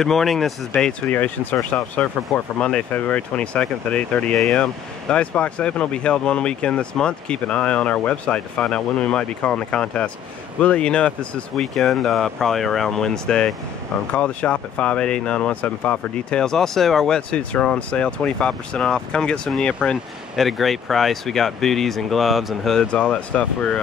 Good morning, this is Bates with your Ocean Surf Shop Surf Report for Monday, February 22nd at 8.30 a.m. The Icebox Open will be held one weekend this month. Keep an eye on our website to find out when we might be calling the contest. We'll let you know if it's this weekend, uh, probably around Wednesday. Um, call the shop at 588-9175 for details. Also, our wetsuits are on sale, 25% off. Come get some neoprene at a great price. We got booties and gloves and hoods, all that stuff. We're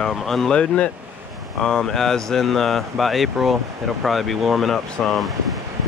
um, unloading it. Um, as in uh, by April, it'll probably be warming up some.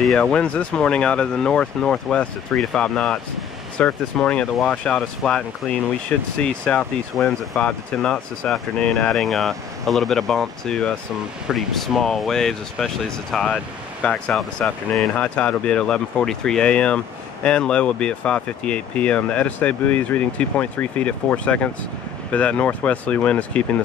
The uh, winds this morning out of the north northwest at 3 to 5 knots. Surf this morning at the washout is flat and clean. We should see southeast winds at 5 to 10 knots this afternoon, adding uh, a little bit of bump to uh, some pretty small waves, especially as the tide backs out this afternoon. High tide will be at 11.43 a.m. and low will be at 5.58 p.m. The Edisto buoy is reading 2.3 feet at 4 seconds, but that northwesterly wind is keeping the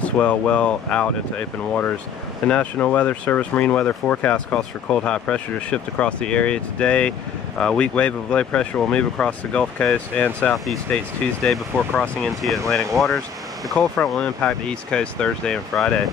swell well out into open waters. The National Weather Service marine weather forecast calls for cold high pressure to shift across the area today. A weak wave of low pressure will move across the Gulf Coast and southeast states Tuesday before crossing into Atlantic waters. The cold front will impact the East Coast Thursday and Friday.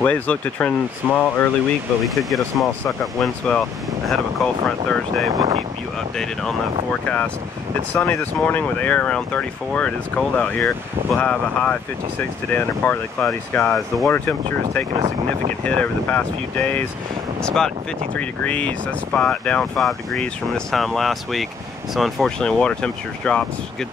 Waves look to trend small early week, but we could get a small suck-up wind swell ahead of a cold front Thursday. We'll keep you updated on that forecast. It's sunny this morning with air around 34. It is cold out here. We'll have a high 56 today under partly cloudy skies. The water temperature has taken a significant hit over the past few days. It's about 53 degrees. That's spot down 5 degrees from this time last week. So unfortunately water temperatures dropped. Good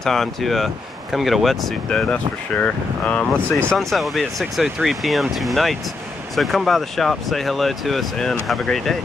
time to uh, Come get a wetsuit though, that's for sure. Um, let's see, sunset will be at 6.03 p.m. tonight. So come by the shop, say hello to us, and have a great day.